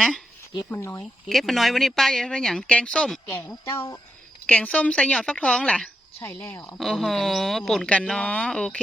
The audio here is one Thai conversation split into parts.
ฮะ เก็บมันน้อยเก็บมาน้อยวันนี้ป้าจะเป็นอย่างแกงส้ม แกงเจ้าแกงส้มใส่หยอดฟักทองล่ะ ใช่แล้วเาโอ้โหนป่นกันเนาะโอเค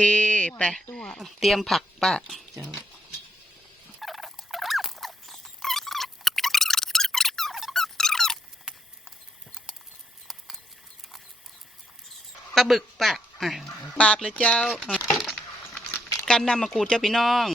ไปตัวเตรียมผักป้าเจ้าปลาบึกป้าอะปาดเลยเจ้าอะกันนำมะกรูดเจ้าพี่น้อง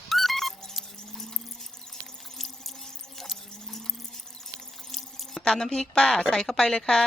ตามน้ำพริกป้าใส่เข้าไปเลยค่ะ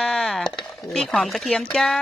พริกหอมกระเทียมเจ้า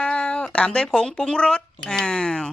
ตามด้วยผงปรุงรสอ้าว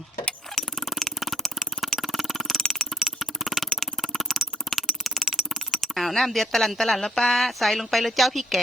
อ้าวน้ำเดือดตะลันตะลันแล้วป้าใส่ลงไปเลยเจ้าพี่แก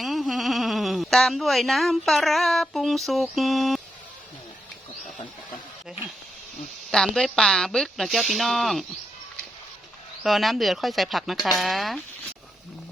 ง ตามด้วยน้ำปลาร้าปรุงสุกตามด้วยป่าบึกนะเจ้าพี่น้อง รอน้ำเดือดค่อยใส่ผักนะคะ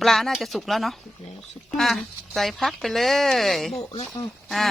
ปลาน่าจะสุกแล้วเนาะสุกแล้วสุกอะใส่ผักไปเลยโบะแล้วอืมอ่า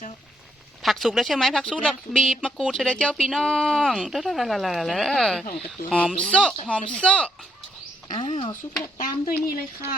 เจ้าผักสุกแล้วใช่ไหมผักสุกแล้วบีบมะกรูดใส่เลยเจ้าพี่น้องเด้อๆๆๆหอมโซะหอมโซะอ้าวสุกแล้วตามด้วยนี่เลยค่ะ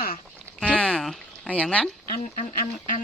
อ้าวอะอย่างนั้น อันอันอันอัน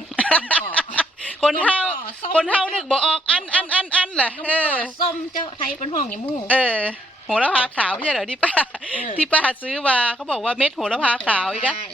คนเท่าส้มคนเท่านึกบอกออกอันอันอันอันแหละน้ำเอก่ออส้มเจ้าไทยเป็นห้องอย่างหมู่เออ โหระพาขาวไม่ใช่เหรอที่ป้า เออ ที่ป้าซื้อมาเขาบอกว่าเม็ดโหระพาขาวอีกอะใช่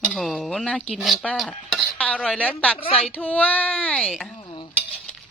โอ้โหน่ากินจังป้า อร่อยแล้วตักใส่ถ้วยอืม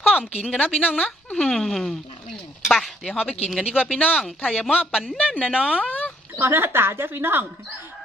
พร้อมกินกันนะพี่น้องเนาะอื้อหือละไม่อย่างไปเดี๋ยวเราไปกินกันดีกว่าพี่น้องถ้าอย่ามาปันนั่นนะเนาะพอหน้าตาจ้าพี่น้อง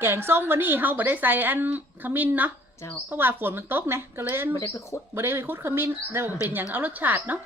แกงส้มวันนี้เราบ่ได้ใส่อันขมิ้นเนาะเจ้าเพราะว่าฝนมันตกนะก็เลยอัน ไม่ได้ไปคุดบ่ได้ไปคุดขมิ้นแต่ว่าเป็นอย่างเอารสชาติเนาะ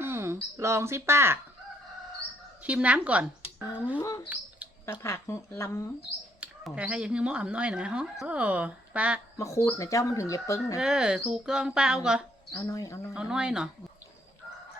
อืม ลองสิป้า ชิมน้ำก่อนอืมปลาผักลแต่ให้อยังคือหม้ออ่ำน้อยหน่อยฮะโอ้ป้าำมาคูดนะเจ้ามันถึงจะปึ้งนะเออ ถูกต้องป้าเอาก่อนเอาน้อย เอาน้อย เอาน้อยเนาะ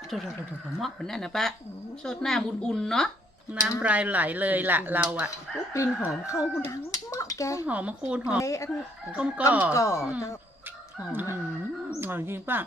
โถโถโถโถโถเหมาะคนนั้นนะป้าอืมสดหน้าอุ่นๆเนาะ น้ำลายไหลเลยล่ะเราอะอุ๊ยกลิ่นหอมเข้าหูดังเหมาะแกแกงหอมมะกรูดหอมไอ้อันต้มก่อก่ ออืมเจ้าหอมอื้ออะหืออร่อยจริงป้า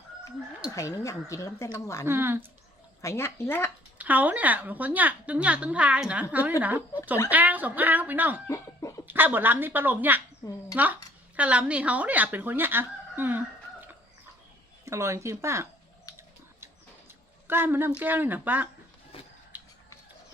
ไผ่นี่อย่างกินลำเส้นลำหวานอืมไผ่เนี่ยอีละเฮาเนี่ยเป็นคนเนี่ยตึงเนี่ยตึงทายนะเฮาเนี่ยนะสมอ้างสมอ้างพี่น้องถ้าบทล้ำนี่ปลาหลมเนี่ยอืมเนาะถ้าล้ำนี่เฮาเนี่ยเป็นคนเนี่ยอะอืมอร่อยจริงป้าก้านมันน้ำแก้วนี่นะป้า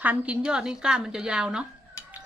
พันกินยอดนี่ก้านมันจะยาวเนาะ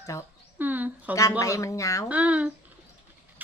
เจ้าอืมเขการถึงใบว่ามันยาวอืม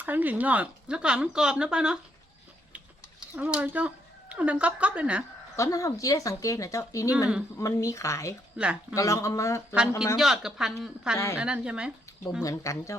พันกินยอดแล้วก่อนมันกรอบนะป้าเนาะ อร่อยเจ้ามันดังก๊อบๆเลยนะ ตอนนั้นผมจีได้สังเกตนะเจ้าอีนี่มันอืม มันมีขายแหละก็ลองเอามาพันลงเากินมายอดกับพันพันใช่อันนั้นใช่ไหม บ่เหมือนกันเจ้า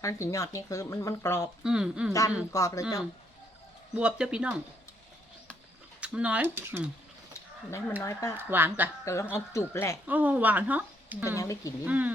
พันกินยอดนี่คือ มันมันกรอบอืมอืมก้านอืม กรอบเลยเจ้าอืมบวบเจ้าพี่น้อง มันน้อยอืมไหนมันน้อยป้าหวานจ้ะก็ลองเอาจูบแหละโอ้โหหวานฮะเป็นยังได้กินดีอืม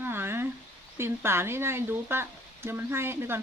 อ๋อยตีนป่านี่ได้ดูปะเดี๋ยวมันให้เดี๋ยวก่อน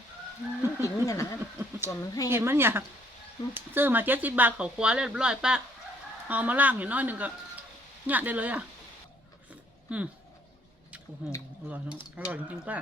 กินกันนะ ก่อนมันให้เห็นมันอยากซื้อมาเจ็ดสิบบาทเขาคว้าเรียบร้อยปะเอามาล่างอยู่น้อยหนึ่งก็เนี่ยได้เลยอะ อืมโอ้โหอร่อยเนอะอร่อยจริงๆป้า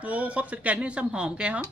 โอ้ครบสแกนนี่ซ้ำหอมแกฮะ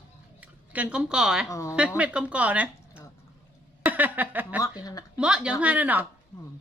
แกนก้มก่อไอ้อ๋อเม็ดก้มก่อนะเหมาะอีกขนาดเหมาะยังให้นั่นหรออืม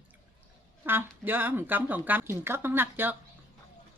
อะเดี๋ยวผมกำสองกำกินกับน้ำหนักเยอะ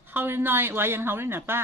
เขาน้อยๆไว้ยังเขาเลยนะป้า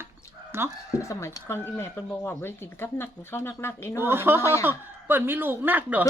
เนาะสมัยก่อนอีแม่เป็นบอกว่าเวลากินกับหนักกินข้าวหนักๆไอ้น้โอ้อยโหน้อยอะเปิดมีลูกหนักเด้อ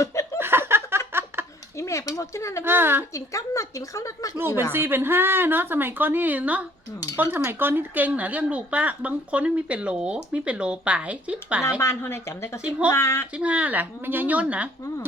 อีแม่เป็นบอกที่นั่นนะอ่า กินกับหนักกินข้าวหนักๆลูกเป็นสี่เป็นห้าเนาะสมัยก่อนนี่เนาะอืมคนสมัยก่อนนี่เก่งนะเลี้ยงลูกป้าบางคนนี่มีเป็นโหลมีเป็นโหลปลายสิบปลาหน้ายบ้านเขาในยจำได้ก็สิสิบบหกห้า สิบห้าแหละมันยังย่นนะ อืม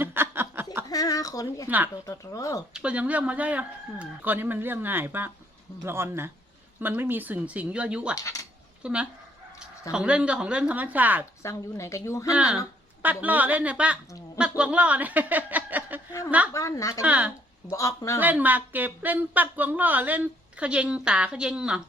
สิบห้าคนเนี่ยน่ะ โตโตโตคนยังเลี้ยงมาได้อะอืม ก่อนนี้มันเลี้ยงง่ายป้าละออนนะมันไม่มีสิ่งสิ่งยั่วยุอะใช่ไหม ของเล่นกับของเล่นธรรมชาติสั่งอยู่ไหนก็อยู่ห้าอ่าเนาะปัดล่อเล่นเนี่ยป้าอืมปัดกวางล่อเนี่ยห้ามเนาะบ้านนะก็ออ่ายู่บอกเนาะเล่นหมากเก็บเล่นปัดกวางล่อเล่นขยงตาขยงเนาะ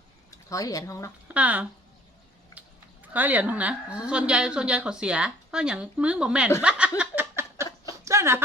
ถอยเหรียญของเนาะอ่าเขาเหรียญทงนะอืมส่วนใหญ่ส่วนใหญ่เขาเสีย เพราะอย่างมือบ่แม่นบ้าได้นะ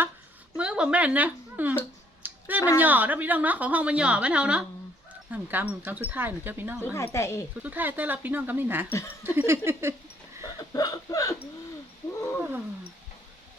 มือบ่แม่นนะอืมเล่นมันหย่อนะพี่น้องเนาะของห้องมันหย่อบ้านเฮาเนาะอืม ทำกำกำสุดท้ายหนูเจ้าพี่น้องสุดท้ายแต่เอกสุดท้ายแต่ละพี่น้องกำนี่นะอืม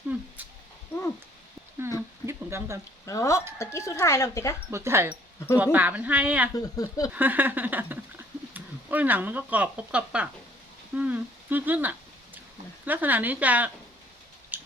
อืมอืมยิบผมกกันกันเนาะตะกี้สุดท้ายแล้วเจ๊กะบดใจตัวปลามันให้อะโอ้ยหนังมันก็กรอบกรอบกรอบปะอืมขึ้นๆอะ ลักษณะนี้จะ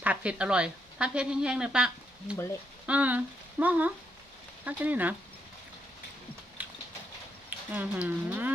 ผัดเผ็ดอร่อยผัดเผ็ดแห้งๆเลยปะบ่เละอืมมอฮะผัดจะนี่นะ อือหื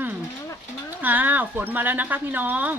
อมาละมาละอ้าวฝนมาแล้วนะคะพี่น้อง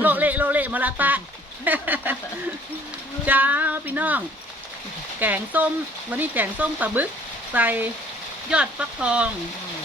โลเละโลเละมาละปะจ้าพี่น้อง แกงส้ม วันนี้แกงส้มปลาบึก ใส่ยอดฟักทอง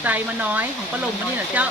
ใส่มาน้อยของปลาลมวันนี้นะเจ้า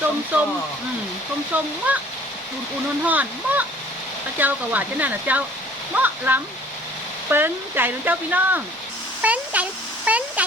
ส้มส้มๆอืมส้มส้มๆมะอุ่นอุ่นห่อนห่อนๆมะพระเจ้ากะว่าจะนั่นนะเจ้ามะล้ำเปิ้นใจของเจ้าพี่น้อง เป็นใจเป็นใจ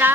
จ้า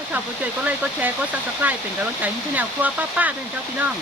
ถ้าชอบก็ช่วยก็เลยก็แชร์ก็ซับสไครต์เป็นกำลังใจให้ชาแนวครัวป้าๆด้วยนเจ้าพี่น้อง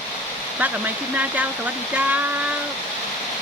ป้ากับไม้คลิปหน้าเจ้า สวัสดีเจ้า